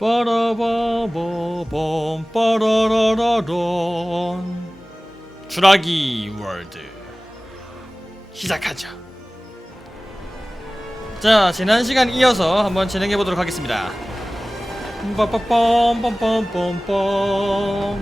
빠라바바밤 빠라라라란. 주라기 월드. 시작하자 자 지난 시간 이어서 한번 진행해 보도록 하겠습니다. 빰빰빰빰빰빰빰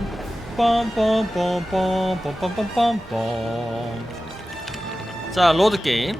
빰빰빰빰빰빰빰빰빰 자 로드 게임.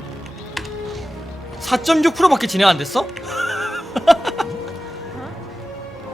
4.6%밖에 진행 안 됐어?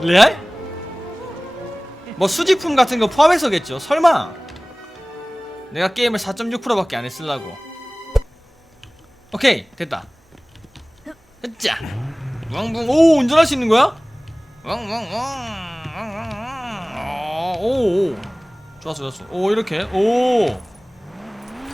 레알? 뭐 수집품 같은 거 포함해서겠죠. 설마. 내가 게임을 4.6%밖에 안 했을라고. 오케이 됐다. 으짜. 왕붕 오 운전할 수 있는 거야? 왕왕왕. 어, 오, 오. 좋았어 좋았어. 오 이렇게 오.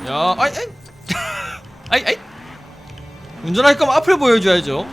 야 아이 아이 아이 아이. 운전할 거면 앞을 보여줘야죠.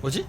뭐지?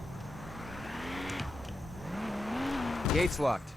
Gates locked.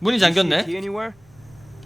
문이 잠겼네. key anywhere?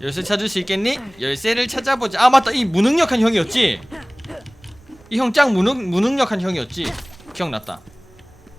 열쇠 찾을 수 있겠니? 열쇠를 찾아보자. 아 맞다, 이 무능력한 형이었지. 이 형 짱 무능 무능력한 형이었지. 기억났다.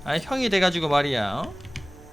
아 형이 돼가지고 말이야. 어?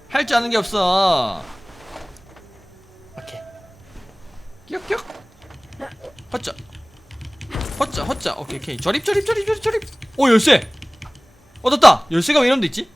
할줄 아는 게 없어. 오케이. 끼역끼역. 허쩌. 허쩌 허쩌. 오케이 오케이. 저립 저립 저립 저립 저립. 오 열쇠. 얻었다. 열쇠가 왜 이런 데 있지?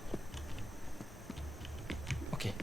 오케이.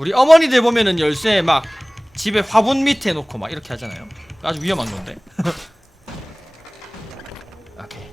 우리 어머니들 보면은 열쇠 막 집에 화분 밑에 놓고 막 이렇게 하잖아요. 아주 위험한 건데. 오케이.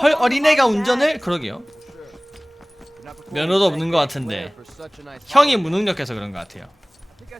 헐 어린애가 운전을 그러게요. 면허도 없는 것 같은데. 형이 무능력해서 그런 것 같아요.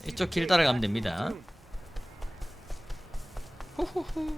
이쪽 길 따라가면 됩니다. 후후후.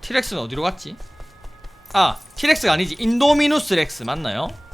티렉스는 어디로 갔지? 아, 티렉스가 아니지. 인도미누스 렉스 맞나요?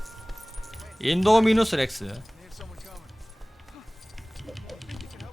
인도미누스 렉스.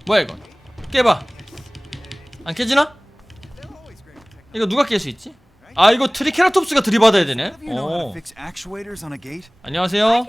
뭐야 이거? 깨봐. 안 깨지나? 이거 누가 깰 수 있지? 아 이거 트리케라톱스가 들이받아야 되네. 오. 안녕하세요.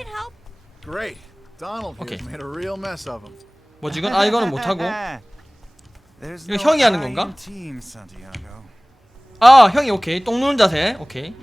Great. Donald Okay. here's made a real mess of them. 뭐지 이건? 아 이거는 못하고. 이거 형이 하는 건가? 아 형이 오케이. 똥 누는 자세. 오케이.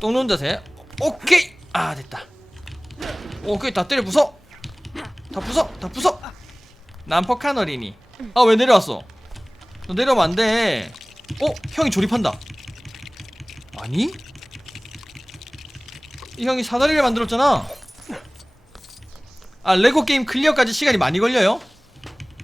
똥 누는 자세. 오케이. 아 됐다. 오케이 다 때려 부숴. 다 부숴. 다 부숴. 난폭한 어린이. 아 왜 내려왔어? 너 내려오면 안 돼. 어? 형이 조립한다. 아니? 이 형이 사다리를 만들었잖아. 아 레고 게임 클리어까지 시간이 많이 걸려요?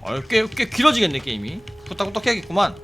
어, 꽤, 꽤 길어지겠네 게임이. 후딱후딱 해야겠구만.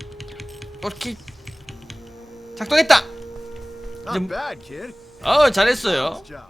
오케이. 작동했다. Kid. 어 잘했어요. Nice job.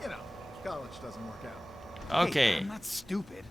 You know, college doesn't work out. 오케이. Hey, I'm not stupid.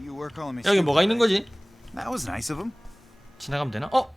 You were calling me 여기 stupid, 뭐가 있는? 거지? That was nice of him. 지나가면 되나? 어?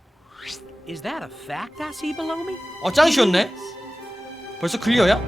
Is that a fact I see below me? 어, 짱 쉬웠네. 벌써 클리어야?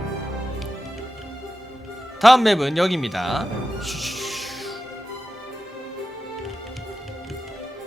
다음 맵은 여기입니다.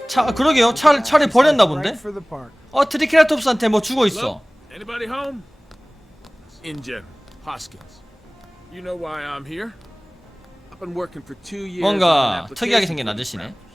차, 그러게요. 차, 차를 버렸나 본데? 어, 트리케라톱스한테 뭐 죽어 있어. Anybody home? InGen, Hoskins. You know why I'm here? I've been working for two years. on an 뭔가 application 특이하게 생긴 for the 아저씨네. Trappers.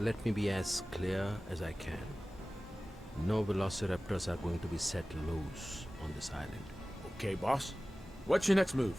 Let me be as clear as I can. No velociraptors are going to be set loose on this island. Okay, boss. What's your next move?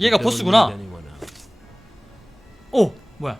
얘가 Don't 보스구나. need anyone else. 오, 뭐야?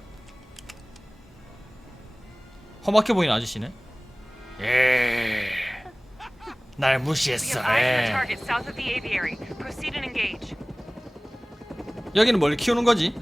험악해 보이는 아저씨네. 예. 날 We 무시했어. have eyes on the 예. 여기는 뭘 키우는 거지?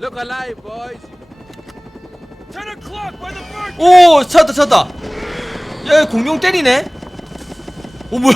오 찾았다 찾았다. 야 공룡 때리네. 오 뭐야?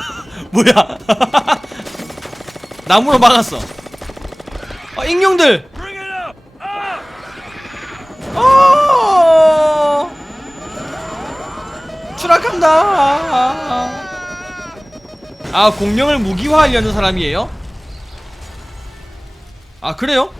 뭐야? 나무로 막았어. 아 익룡들! 어 추락한다. 아 공룡을 무기화하려는 사람이에요? 아 그래요?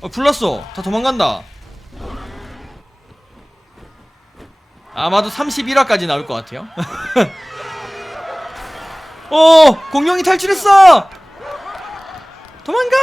어 불났어. 다 도망간다. 아마도 31화까지 나올 것 같아요. 어 공룡이 탈출했어! 도망가!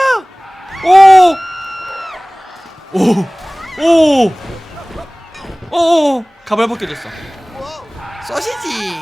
오오오오! 가발 벗겨졌어. 쏘시지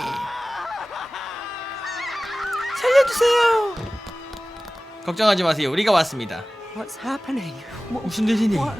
살려주세요. 걱정하지 마세요. 우리가 왔습니다. What's happening? 무슨 일이니? What?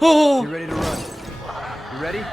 어. You ready to run? You ready?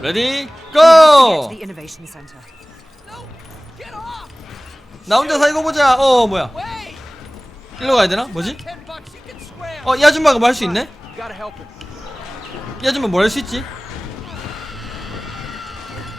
레디 고! the innovation center. 나 혼자 살고 보자. 어 뭐야? 일로 가야 되나? 뭐지? 어이 아줌마가 뭐 할 수 있네? Gotta help him. 이 아줌마 뭘 할 수 있지?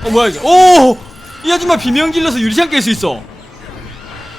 어 뭐야 이게? 오! 이 아줌마 비명 질러서 유리창 깰 수 있어.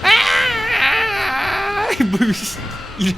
아! 뭐 이-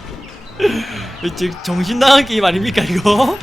이 지금 정신 나간 게임 아닙니까 이거?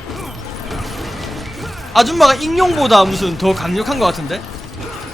아줌마가 익룡보다 무슨 더 강력한 것 같은데?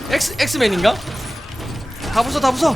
엑스 엑스맨인가? 다 부숴 다 부숴.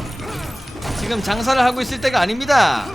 지금 장사를 하고 있을 때가 아닙니다.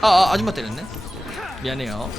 아, 아 아줌마 때렸네. 미안해요.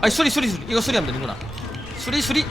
아니 수리 수리 수리 이거 수리하면 되는구나 수리 수리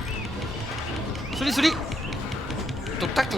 수리 수리 뚝딱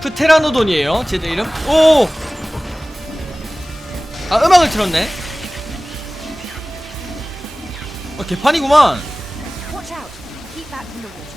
프테라노돈이에요. 제대 이름. 오! 아 음악을 틀었네. 어 개판이구만.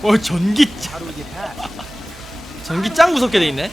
어 전기? 전기 짱 무섭게 돼 있네.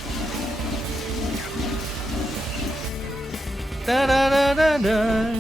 따라라라라.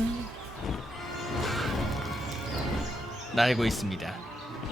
날고 있습니다.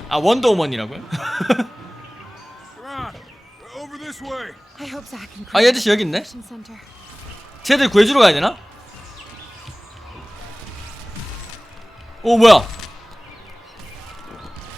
아 원더우먼이라고요? 아, 이 아저씨 여기 있네? 쟤들 구해주러 가야 되나? 오 뭐야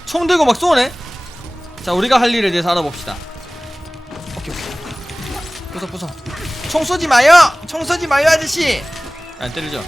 총 들고 막 쏘네 자 우리가 할 일에 대해서 알아봅시다 오케이 오케이 부숴 부숴 총 쏘지 마요 총 쏘지 마요 아저씨 안 때리죠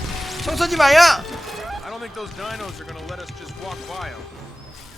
총 쏘지 마요.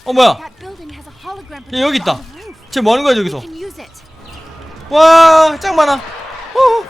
어 뭐야 얘 여기 있다. 쟤 뭐하는 거야 저기서. 와 짱 많아 어.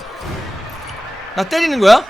나 때리는 거야?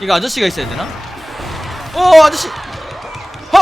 이거 아저씨가 있어야 되나? 어 아저씨 허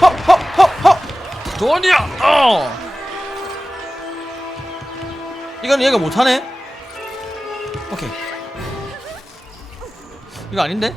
허 허 허 허 돈이야 어 이건 얘가 못하네 오케이 이거 아닌데?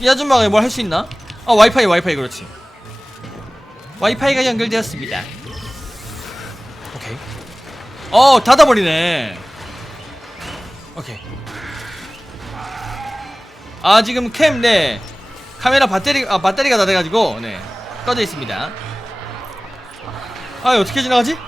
이 아줌마가 뭘 할 수 있나? 아 와이파이 와이파이 그렇지 와이파이가 연결되었습니다 어 닫아버리네. 오케이. 아 지금 캠 네. 카메라 배터리 아 배터리가 다 돼가지고 네. 꺼져 있습니다. 아 어떻게 지나가지?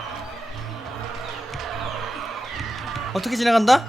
어떻게 지나간다?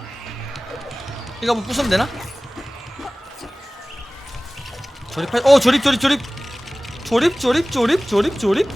이거 뭐 부수면 되나? 조립할 어 조립 조립 조립. 조립 조립 조립 조립 조립.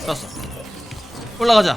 쐈어. 올라가자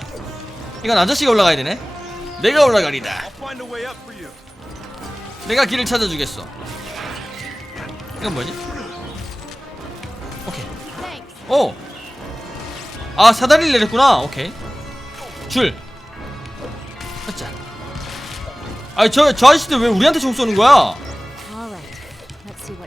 이건 아저씨가 올라가야 되네. 내가 올라가리다. 내가 길을 찾아주겠어. 이건 뭐지? 오케이. 오! 아 사다리를 내렸구나. 오케이. 줄. 자. 아니 저, 저 아저씨들 왜 우리한테 총 쏘는 거야.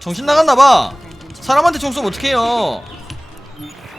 정신 나갔나봐. 사람한테 총 쏘면 어떡해요?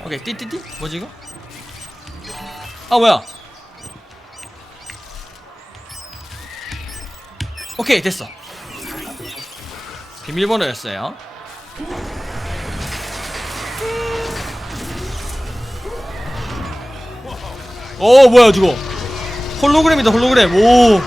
오케이 띠띠띠? 뭐지 이거? 아 뭐야 오케이 됐어. 비밀번호였어요. 오 뭐야 저거. 홀로그램이다 홀로그램. 오.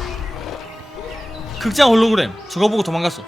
극장 홀로그램. 저거 보고 도망갔어.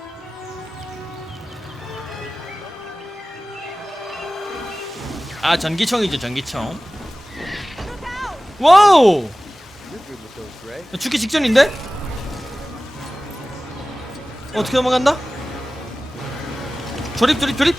아 전기총이죠 전기총. 와우. 죽기 직전인데? 어떻게 넘어간다? 조립 조립 조립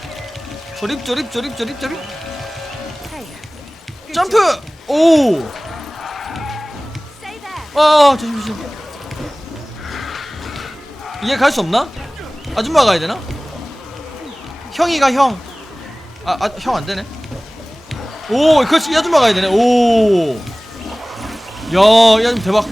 조립 조립 조립 조립 조립 점프. 오. 아 조심 이게 갈수 없나? 아줌마 가야 되나? 형이 가 형. 아, 아 형 안 되네. 오, 그렇지. 이 아줌마 가야 되네. 오. 야, 이 아줌마 대박.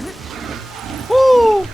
오.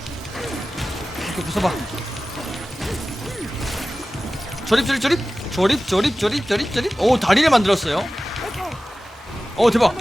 이거 부숴봐. 조립 조립 조립. 조립 조립 조립 조립 조립. 오, 다리를 만들었어요. 오, 대박.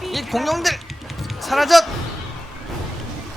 이 공룡들 사라져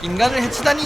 인간을 해치다니.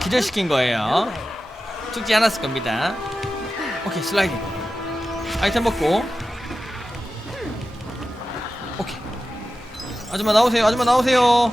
기절시킨 거예요. 죽지 않았을 겁니다. 오케이 슬라이딩. 아이템 먹고. 오케이. 아줌마 나오세요 아줌마 나오세요.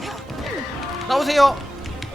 나오세요.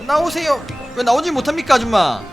나오세요. 왜 나오지 못합니까 아줌마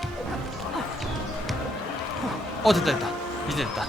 어 됐다 됐다. 이제 됐다.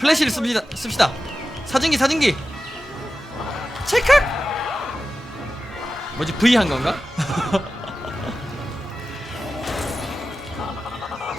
플래시를 씁시다 씁시다. 사진기 사진기. 찰칵 뭐지 V 한 건가?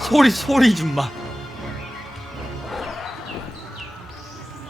소리 소리 좀마.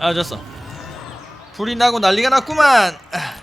아 졌어. 불이 나고 난리가 났구만. 아.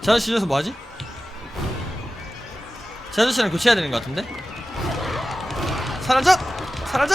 저 아저씨 저서 뭐하지? 저 아저씨랑 교체해야 되는 것 같은데? 사라져! 사라져!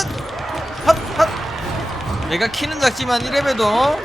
핫! 핫! 내가 키는 작지만 1렙에도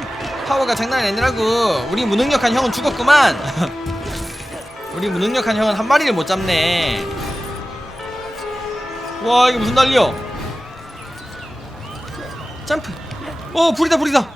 파워가 장난이 아니라고 우리 무능력한 형은 죽었구만 우리 무능력한 형은 한 마리를 못 잡네 와 이게 무슨 난리여 점프 어 불이다 불이다.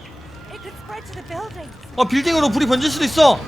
어 빌딩으로 불이 번질 수도 있어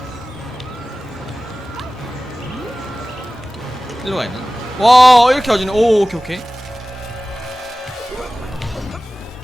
일로 가 있나? 와 이렇게 와지네 오 오케이 오케이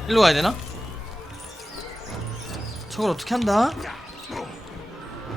일로 가야 되나? 저걸 어떻게 한다?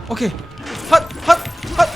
오케이 핫 핫 핫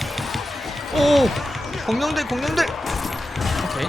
오 공룡들 공룡들 오케이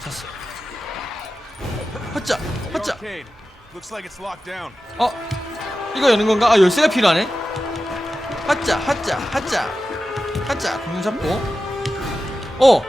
잤어 핫자 핫자. 어? 이거 여는 건가? 아 열쇠가 필요하네 핫자 핫자 핫자 핫자 공룡 잡고 어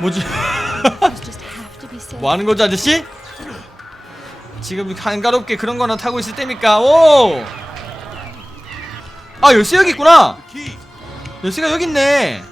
뭐지. 뭐 하는 거지 아저씨? 지금 한가롭게 그런 거나 타고 있을 때입니까? 오! 아 열쇠 여기 있구나. 열쇠가 여기 있네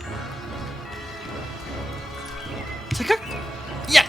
잠깐 야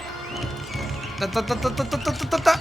따따따따따따따따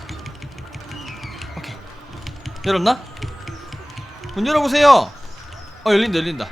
오케이 열었나? 문 열어보세요 어 열린다 열린다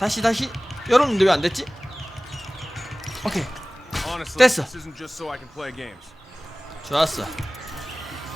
다시 다시 열었는데 왜 안 됐지? 오케이 됐어. 좋았어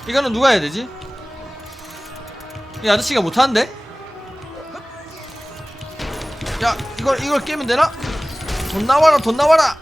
이거는 누가 해야 되지? 이 아저씨가 못하는데? 야 이걸 이걸 깨면 되나? 돈 나와라 돈 나와라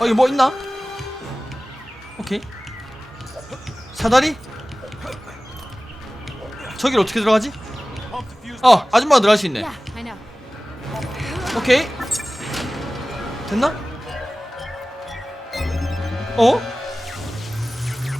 어 이거 뭐 있나? 오케이 사다리? 저길 어떻게 들어가지? 어 아줌마가 들어갈 수 있네 Yeah, I know. 오케이 됐나? 어?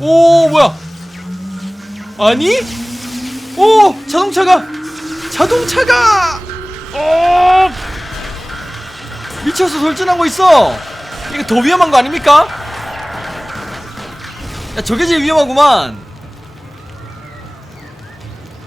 오 뭐야 아니? 오 자동차가 자동차가 어 미쳐서 돌진하고 있어 이거 더 위험한 거 아닙니까? 야 저게 제일 위험하구만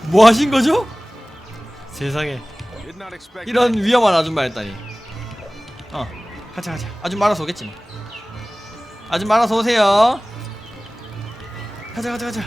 뭐 하신 거죠? 세상에. 이런 위험한 아줌마였다니 어 가자 가자. 아줌마 알아서 오겠지 뭐. 아줌마 알아서 오세요. 가자 가자 가자.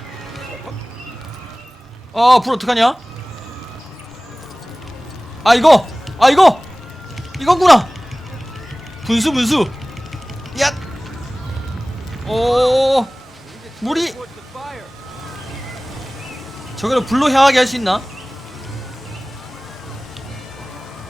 어불 어떡하냐? 아 이거! 아 이거! 이거구나! 분수 분수. 물이! Put the fire. 저거를 불로 향하게 할 수 있나?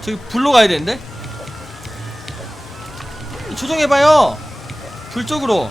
저기 불로 가야 되는데? 조정해봐요. 불 쪽으로.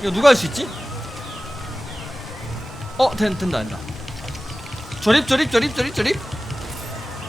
이거 누가 할 수 있지? 어 된, 된다 된다. 조립 조립 조립 조립 조립.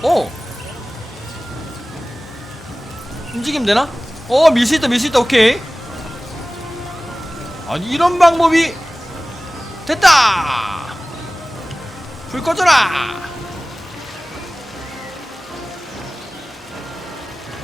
오! 움직이면 되나? 어 밀 수 있다 밀 수 있다. 오케이. 아니 이런 방법이 됐다! 불 꺼져라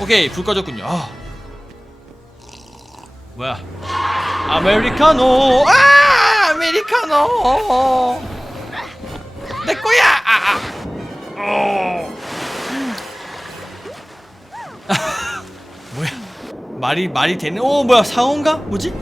오케이 불 꺼졌군요. 아. 뭐야? 아메리카노. 아 아메리카노. 내 거야. 아, 아. 어. 뭐야? 말이 말이 되네. 오 뭐야? 상어인가? 뭐지?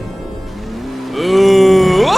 으아!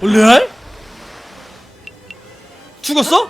레알 죽었어?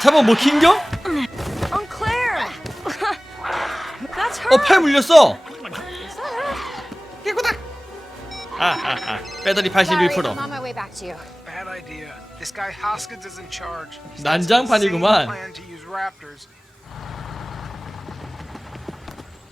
잡아 뭐 긴겨 어 팔 물렸어 깨꼬닥 아하하 배터리 81% I'm on my way back to you. Bad idea. This guy Hoskins is in charge. He's got 난장판이구만. some insane plan to use raptors.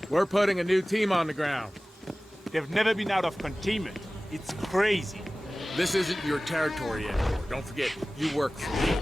We're putting a new team on the ground. They've never been out of containment. It's crazy. This isn't your territory anymore. Don't forget, you work for me.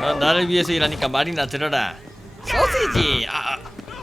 넌 나를 위해서 일하니까 말이나 들어라. 소시지. 아, 아.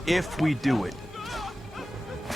If we do it,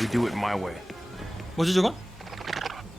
we do it my way. 뭐지 저건?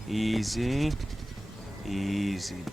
Easy. Easy.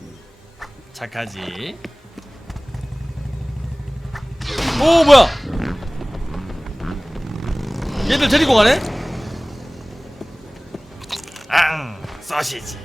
착하지. 오 뭐야? 얘들 데리고 가네? 앙 소시지.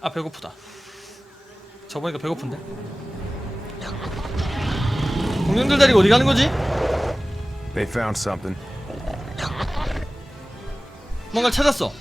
아 배고프다. 저 보니까 배고픈데. 공룡들 데리고 어디 가는 거지? They found something. 뭔가 찾았어.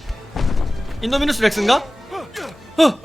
인도미누스 렉스인가? 어!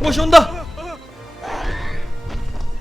무엇이 온다!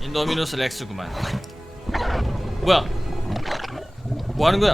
인도미누스 렉스구만. 뭐야? 뭐 하는 거야?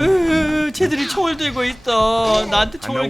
으, 쟤들이 총을 들고 있어. 나한테 총을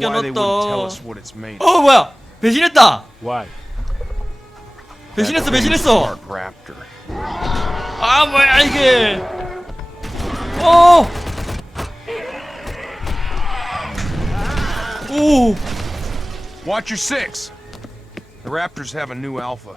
made. 어, 뭐야? 배신했다! 배신했어, 배신했어! 아, 뭐야, 이게! 어! 오! Watch your six. The raptors have a new alpha.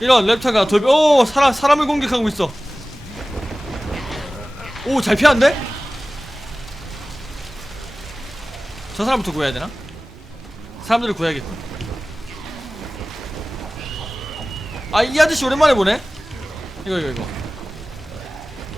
이런 랩터가 돌비 오 사람 사람을 공격하고 있어. 오 잘 피하는데? 저 사람부터 구해야 되나? 사람들을 구해야겠군. 아이 아저씨 오랜만에 보네. 이거 이거 이거.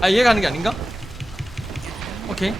아 얘가 하는 게 아닌가? 오케이.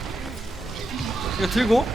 이거 들고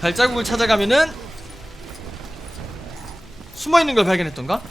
발자국을 찾아가면은 숨어 있는 걸 발견했던가?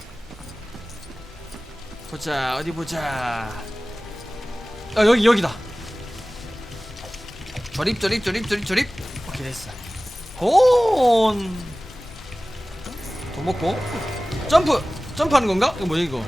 보자 어디 보자. 아 여기 여기다. 조립 조립 조립 조립 조립. 오케이 됐어. 돈. 돈 먹고. 점프! 점프하는 건가? 이거 뭐야 이거?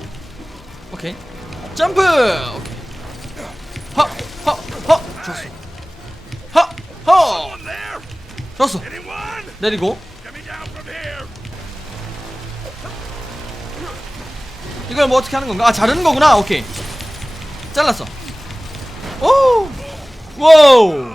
오케이. 점프! 오케이. 허 허 허. 좋았어. 허허 좋았어 내리고 이걸 뭐 어떻게 하는 건가? 아 자르는 거구나. 오케이. 잘랐어. 오. 와우.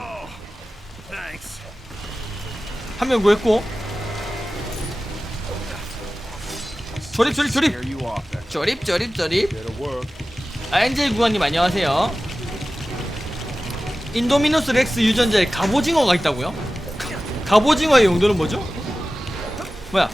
한 명 구했고. 조립 조립 조립. 조립 조립 조립. 아엔젤 구원님 안녕하세요. 인도미누스 렉스 유전자에 갑오징어가 있다고요? 갑오징어의 용도는 뭐죠? 뭐야?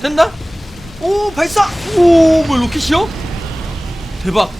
된다? 오 발사! 오뭐 로켓이요? 대박!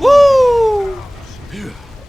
오!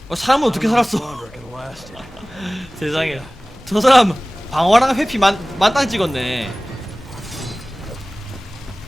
어, 사람은 어떻게 살았어? 세상에 저 사람 방어랑 회피 만, 만땅 찍었네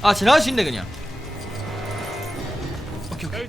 아 지나갈 수 있네 그냥 오케이 오케이.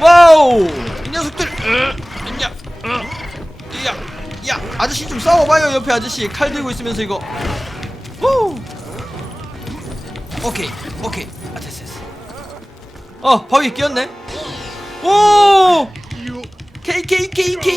와우! 이 녀석들 으, 야, 야 아저씨 좀 싸워봐요 옆에 아저씨. 칼 들고 있으면서 이거. 오 오케이 오케이. 아 됐어 됐어. 어 바위에 끼었네. 오! K K K K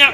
야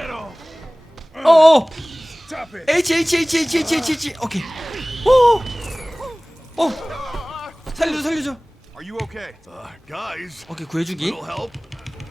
Stop it. H H H H H H H 오케이. 오오 살려줘 살려줘 Are you okay? Uh, guys, 오케이 구해주기. little help?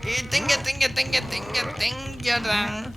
이 땡겨 땡겨 땡겨 땡겨 땡겨랑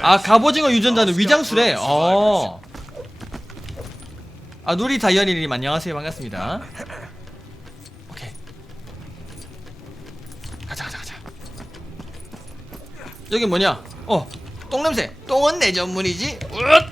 아 갑오징어 유전자는 위장수래 어. 아 누리 다이어리님 안녕하세요. 반갑습니다. 오케이. 가자 가자 가자. 여기 뭐냐? 어 똥냄새. 똥은 내 전문이지. 으앗!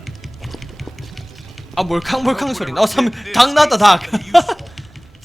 아 몰캉몰캉 소리. 나 어, 삼, 닭 나왔다 닭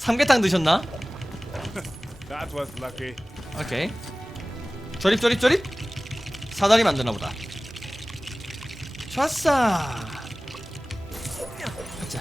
삼계탕 드셨나? That was lucky. 오케이. 조립 조립 조립. 사다리 만드나 보다. 좋았어. 가자.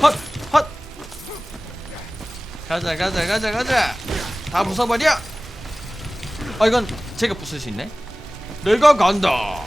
헛 헛. 가자 가자 가자 가자. 다 부숴버려. 아 이건 제가 부술 수 있네. 내가 간다.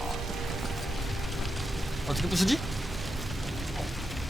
어떻게 부수지?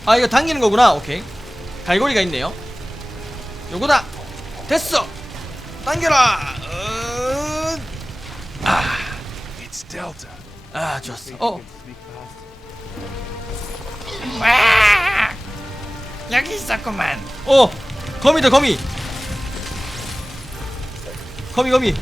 아 이거 당기는 거구나. 오케이. 갈고리가 있네요. 요거다. 됐어. 당겨라. 어... It's Delta. 아 좋았어. 어. 와! 여기 있었구만. 어. 거미다 거미. 거미 거미.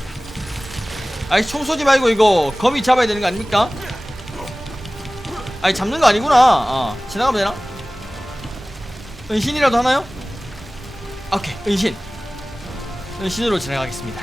아이 총 쏘지 말고 이거 거미 잡아야 되는 거 아닙니까? 아니 잡는 거 아니구나. 어. 지나가면 되나? 은신이라도 하나요? 오케이 은신 은신으로 지나가겠습니다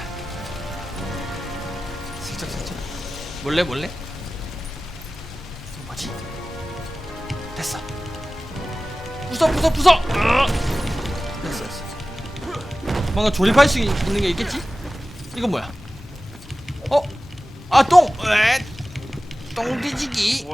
슬쩍 슬쩍 몰래 몰래 뭐지? 됐어 부숴 부숴 부숴! 됐어 됐어 뭔가 조립할 수 있는 게 있겠지? 이건 뭐야? 어? 아 똥! 으앗! 똥 뒤지기?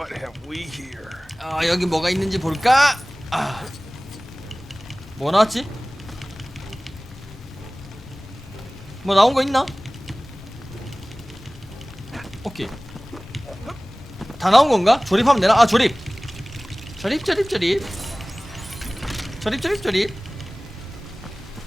아 여기 뭐가 있는지 볼까? 아. 뭐 나왔지? 뭐 나온 거 있나? 오케이 다 나온 건가? 조립하면 되나? 아 조립 조립 조립 조립 조립 조립 조립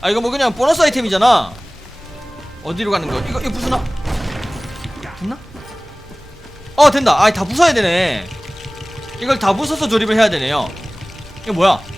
아 이거 뭐 그냥 보너스 아이템이잖아 어디로 가는 거? 이거 이거 부수나? 됐나? 어 된다 아다 부숴야 되네 이걸 다 부숴서 조립을 해야 되네요 이거 뭐야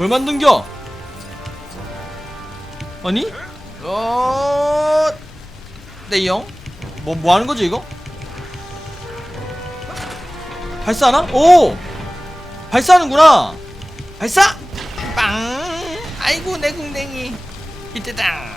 뭘 만든겨. 아니? 어 네형? 뭐뭐 하는 거지 이거? 발사하나? 오! 발사하는구나! 발사! 빵! 아이고 내 궁뎅이. 이때다.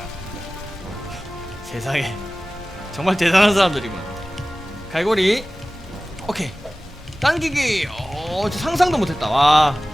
세상에. 정말 대단한 사람들이군 갈고리. 오케이. 당기기. 어, 저 상상도 못했다. 와.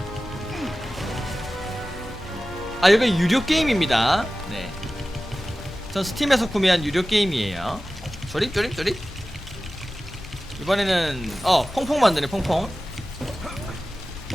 아 여기 유료 게임입니다. 네. 전 스팀에서 구매한 유료 게임이에요. 조립 조립 조립. 이번에는 어 퐁퐁 만드네 퐁퐁.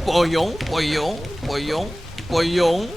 뽀용 뽀용 뽀용 뽀용.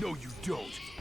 No, you don't.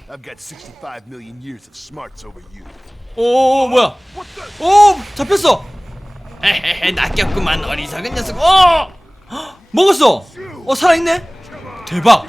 I've got 65 million years of smarts over you. 오 뭐야? 오 잡혔어! 에헤헤 낚였구만 어리석은 녀석. 어 헉, 먹었어! 어 살아 있네? 대박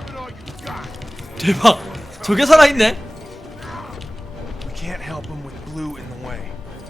대박 저게 살아있네.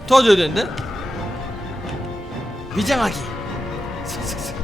도와줘야 되는데 위장하기 슥슥슥.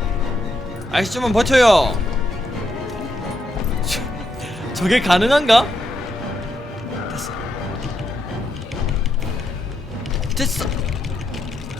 아이씨 좀만 버텨요 저- 저게 가능한가? 됐어 됐어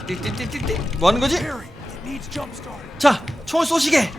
띠띠띠띠띠 뭐 하는 거지? Harry, it needs jump starting. 자 총을 쏘시게.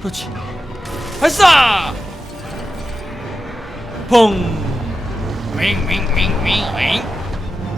그렇지 발사 펑 윙윙윙윙윙.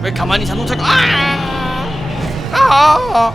왜 가만히 자동차가 아! 아!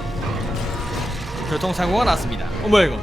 교통사고가 났습니다. 어 뭐야 이거?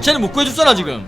쟤는 못 구해줬잖아 지금?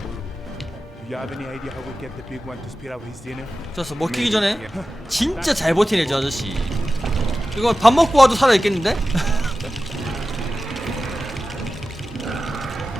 좋았어 먹히기 전에. 진짜 잘 버티네 저 아저씨. 이거 밥 먹고 와도 살아 있겠는데?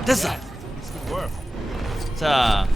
됐어. 자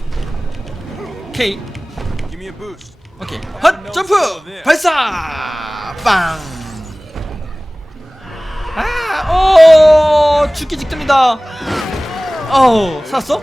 Boost. 오케이 헛 점프 발사 빵 아, 오, 죽기 직전이다. 어우, 살았어?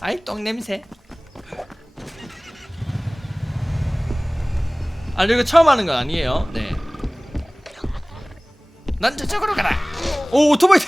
아이, 똥 냄새. 아, 이거 처음 하는 건 아니에요. 네. 난 저쪽으로 가라. 오, 오토바이.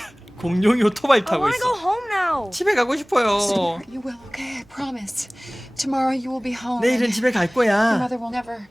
타- 공룡이 오토바이 I 타고 want to go 있어. home now. 집에 가고 싶어요. You will, okay? I promise. Tomorrow you will be home. 내일은 and 집에 갈 Your 거야. mother will never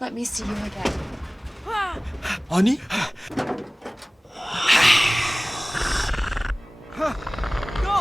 let me see you again. 아니?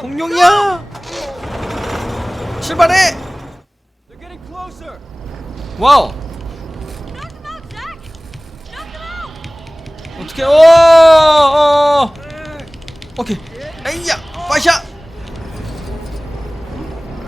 공룡이야! 출발해! They're getting closer. 와우! Knock him out, Zach. Knock him out. 어떻게? 오! 어! 오케이. 에이야! 빠샤!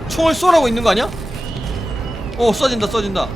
총을 쏘라고 있는 거 아니야? 오, 쏴진다, 쏴진다.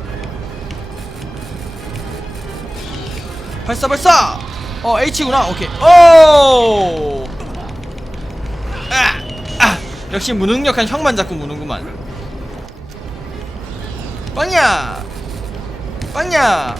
발사, 발사! 어, H구나. 오케이. 오! 아! 아! 역시 무능력한 형만 자꾸 무는구만. 빵야! 빵야!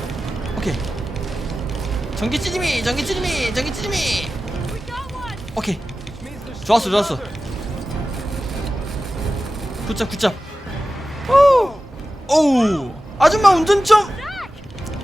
오케이. 전기 찌짐이 전기 찌짐이 전기 찌짐이. 오케이. 좋았어 좋았어. 굿잡 굿잡. 오! 오우 아줌마 운전 좀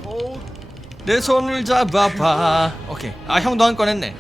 Hold. 내 손을 잡아봐. 오케이. 아 형도 한 건 했네!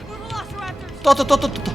또또또 또 또또.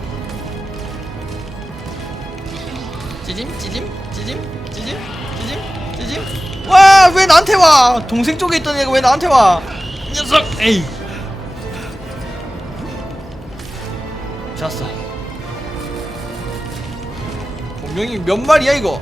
찌짐 찌짐 찌짐 찌짐 찌짐 찌짐. 와 왜 나한테 와? 동생 쪽에 있던 애가 왜 나한테 와이 녀석 에이 좋았어 분명히 몇 마리야 이거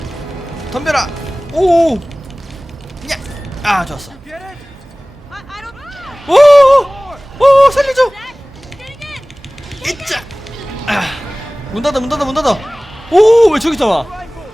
덤벼라 오오 좋았어? I, I don't. 오오 살려줘! 이짜 아, 문 닫아 문 닫아 문 닫아 오왜 저기서 와 Rifle!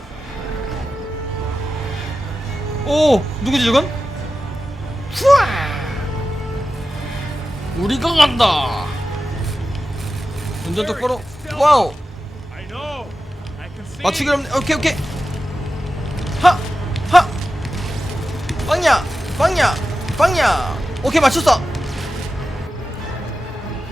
오 누구지 저건? 우리가 간다 운전 똑바로 와우. 맞추기 어렵네 오케이 오케이. 하하! 빵야! 빵야! 빵야! 오케이 맞췄어.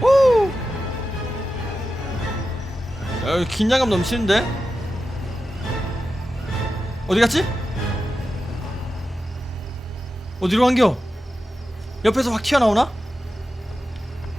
오 야, 긴장감 넘치는데? 어디 갔지? 어디로 간겨? 옆에서 확 튀어나오나?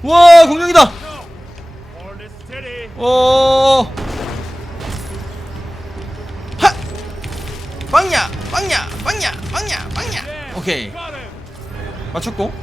와 공룡이다 오. 하. 빵야, 빵야, 빵야, 빵야, 빵야. 오케이. 맞췄고.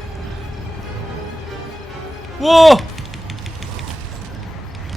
와.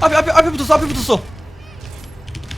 앞에 앞에 앞에 붙었어. 앞에 붙었어.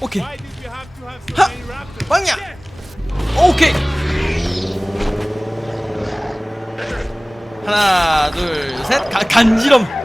오케이. Raptors? 빵야. 오케이. 하나, 둘, 셋. 가, 간지럼.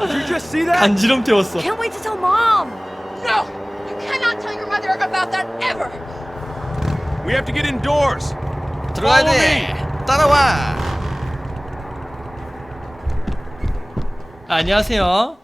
Did you just see that? 간지럼 태웠어. Can't wait to tell mom! No! You cannot tell your mother about that ever! We have to get indoors. 들어가야 Follow 돼. 따라와. 안녕하세요.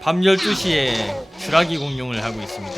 밤 12시에 슈라기 공룡을 하고 있습니다.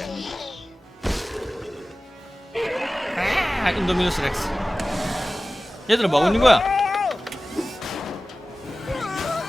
아, 인도미누스 렉스. 얘들은 뭐 하고 있는 거야?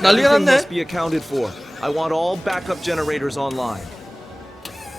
난리가 났네. must be accounted for. I want all backup generators online.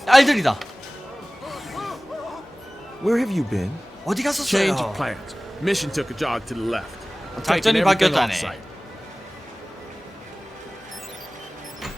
알들이다. Where have you been? 어디 Change 갔었어요? of plans. Mission took a jog to the left. I'm taking 작전이 everything 바뀌었다네. off site.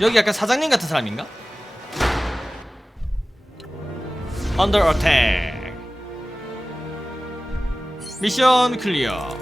여기 약간 사장님 같은 사람인가? Under attack. 미션 클리어.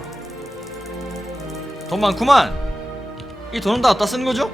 돈 많구만. 이 돈은 다 어디다 쓰는 거죠?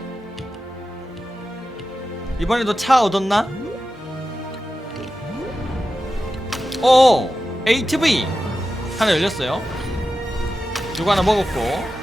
이번에도 차 얻었나? 오, ATV 하나 열렸어요. 이거 하나 먹었고.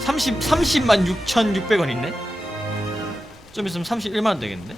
30, 30만 6,600원 있네? 좀 있으면 31만원 되겠는데?